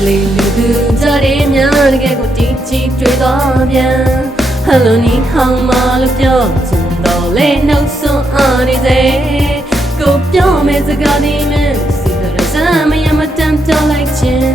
သူကြတဲ့များတကယ်ကိုတီးချီတွေ့သွားပြန်ဟယ်လိုနီဟောင်းမလို့ပြောချင်တော့လေနှုတ်ဆွအားနေစေကိုပြောမယ်စကားဒီမဲ့စီရစမ်းမယမတမ်းပြောလိုက်ခြင်း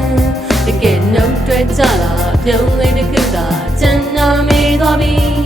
တကယ်နှုတ်တွေ့ကြလာပြုံးလေးတစ်ခုသာချန်နာမေးသွားပြီမင်း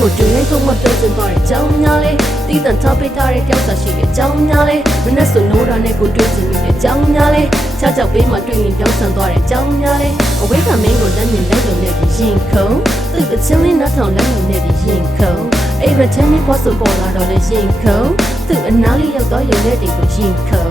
ကိုတွေ့ကုန်မပြောချင်ပါတဲ့အကြောင်းများလေးတီးတန်ထောက်ပိတ်ထားတဲ့ကြောက်စာရှိတဲ့အကြောင်းများလေးမနဲ့ဆိုနိုးတာနဲ့ကိုတွေ့ချင်မိတဲ့အကြောင်းများလေးချားချောက်ပေးမှတွေ့ရင်ပြောင်းဆန်သွားတဲ့အကြောင်းများလေးအဝိကမင်းကိုလက်မြင်လက်လုံးနဲ့ပြီးရင်ခုံသူ့ကချင်းလေးနှထောင်လက်မြင်နဲ့ပြီးရင်ခုံအိမ်မထင်းလေးပေါ်ဆိုပေါ်လာတော့လေရင်ခုံသူ့အနားလေးရောက်တော့ရုံနဲ့တီကိုရင်ခုံ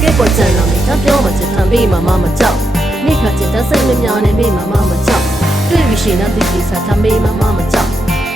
ကဲပေါ်ချန်တော့မိသားပြောမှချင်တမ်းပေးမှမမကြောက်မိခါချင်တဆိတ်မများနဲ့မိမမမကြောက် တွေ့ပြီးရှင်တဲ့ဒီစားတမ်းပေးမှမမကြောက်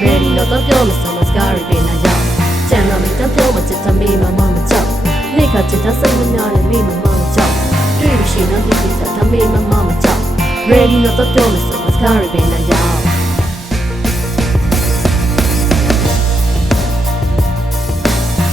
ready တော့ပြောမစမစကားရပေးနာရောက်ချန်တော့မိသားပြောမှချင်တမ်းပေးမှမမကြောက်မိခါချင်တဆိတ်မများနဲ့မိမမမကြောက်တွေ့ပြီးရှင်တဲ့ဒီစားတမ်းပေးမှမမကြောက် ready တော့ပြောမစမစကားရပေးနာရောက်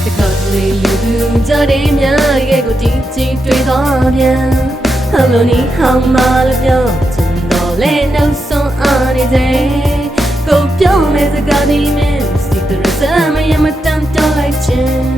တခါတလေလူသူကြတဲ့များရဲ့ကိုတီးချီတွေ့သွားပြန်ဟယ်လိုနီဟောင်းမလို့ပြောချင်တော့လေနှုတ် ဆွအားနေစေကိုပြောမယ်စကားဒီမဲ့စီတရစမ်းမယမတမ်းပြောလိုက်ခြင်း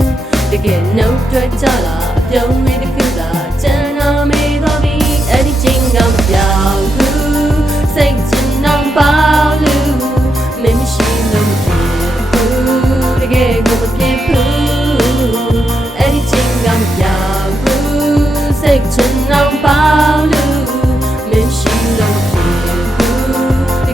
တကယ်နှုတ်တွေ့ကြလာပြုံးလေးတစ်ခုသာချမ်းသာ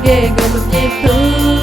ဘူးတကယ်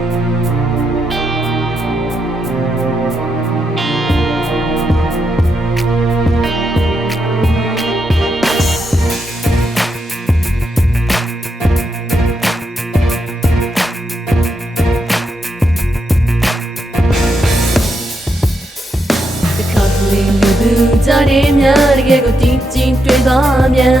များတကယ်ကိုတီးချီတွေ့သွားပြန်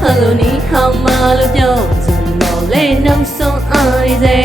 ဟယ်လိုနီဟောင်းမလို့ပြောချင်တော့လေနှုတ်ဆုံးအားရစေ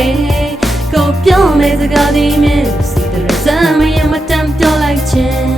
ကိုပြောမယ်စကားဒီမဲ့စီတရစမ်းမယမတမ်းပြောလိုက်ခြင်း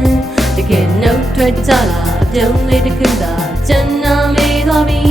တကယ်နှုတ်ထွက်ကြလာပြုံးလေးတစ်ခုသာချန်နာမေးသွားပြီ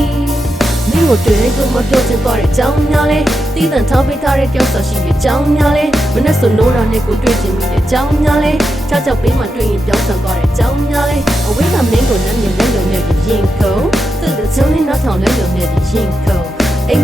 မင်းကိုတွေ့ကိုမပြောချင်တော့တဲ့အကြောင်းများလဲတီးတန်ထောက်ပေးထားတဲ့ကြောက်စာရှိတဲ့အကြောင်းများလဲမနဲ့ဆိုနိုးတာနဲ့ကိုတွေ့ချင်မိတဲ့အကြောင်းများလဲချောက်ချောက်ပေးမှတွေ့ရင်ပြောင်းဆန်သွား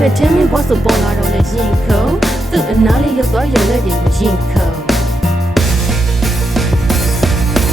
မ်မထင်းမဘောဆိုပေါ်လာတော့လေရင်ခုန်သူ့အနားလေးရောက်တော့ရုံနဲ့ရင်ရင်ခုန်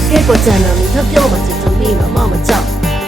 ကဲပေါ်ချန်နာမီတော့ပြောမှချင်တယ်မိမမမကြောက်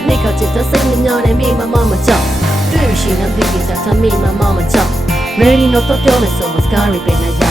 မိကချစ်တဲ့စိတ်ညညနဲ့မိမမမကြောက်တွေ့ရရှိတဲ့ဒီကိစ္စသမီးမမမကြောက် ready တော့ပြောမယ်ဆိုမစကားရပေးနေကြ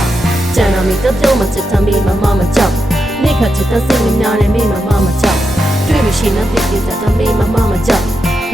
ချန်နာမီတော့ပြောမှချစ်တယ်မိမမမကြောက်မိကချစ်တဲ့စိတ်ညညနဲ့မိမမမကြောက်တွေ့ရရှိတဲ့ဒီကိစ္စသမီးမမမကြောက်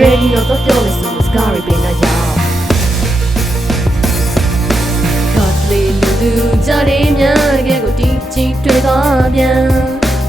ready တော့ပြောမယ်ဆိုမစကားရပေး ကြည့်တွေ့တော့ပြန်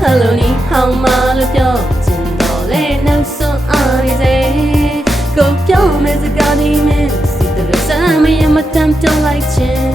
Hello 你好吗လို့ပြောချင်တော့လေနောက်ဆုံးအားရစေကိုပြောမယ်စကားဒီမင်းစစ်တယ်ဆမ်းမရမတမ်းပြောလိုက်ချင်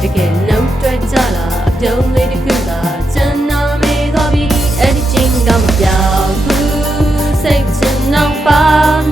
တကယ်နောက်တွေ့ကြလားအပြုံးလေးတစ်ခုသာကျန်တော့မေးတော့ပြီအဲ့ဒီချင်းကမပြောင်းဘူးစိတ်ချင်တော့ပါ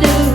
လို့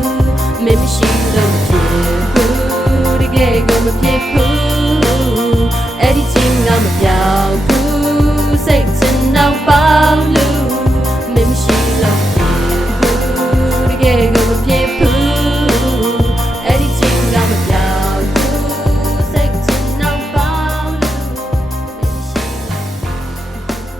မင်းမရှိလို့ဖြစ်ဘူးတကယ်ကိုမဖြစ်ဘူး editing on the block.